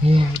Hum,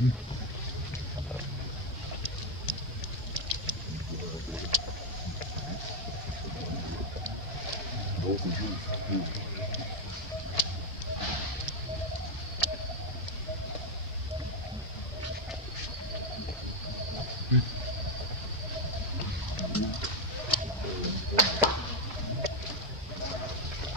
Mm-hmm.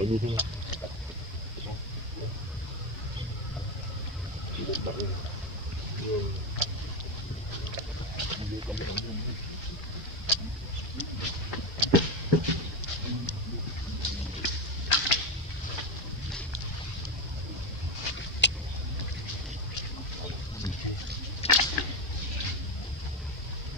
anything.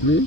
嗯？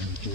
ね。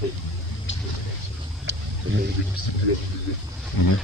Thank you. どうも。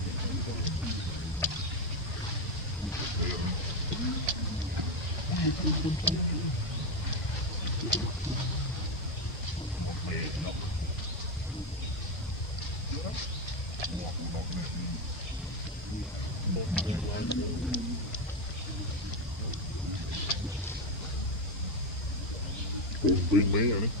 Big man.